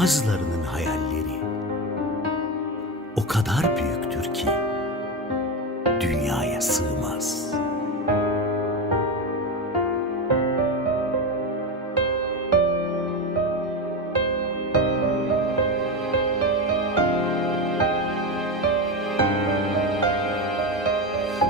Bazılarının hayalleri o kadar büyüktür ki dünyaya sığmaz.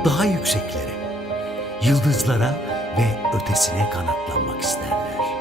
Daha yükseklere, yıldızlara ve ötesine kanatlanmak isterler.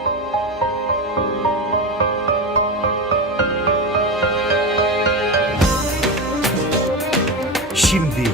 Şimdi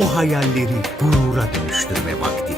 o hayalleri gurura dönüştürme vakti.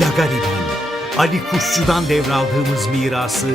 Lagari'den, Ali Kuşçu'dan devraldığımız mirası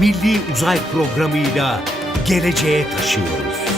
Milli Uzay Programı'yla geleceğe taşıyoruz.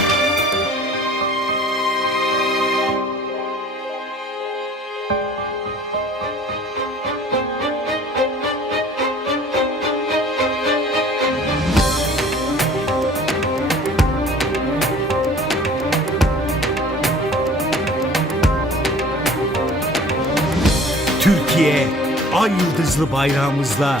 Türkiye, ay yıldızlı bayrağımızla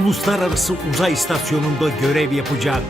Uluslararası Uzay İstasyonu'nda görev yapacak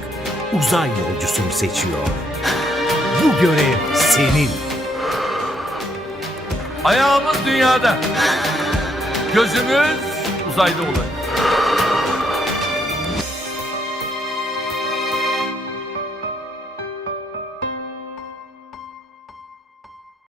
uzay yolcusunu seçiyor. Bu görev senin. Ayağımız dünyada. Gözümüz uzayda olacak.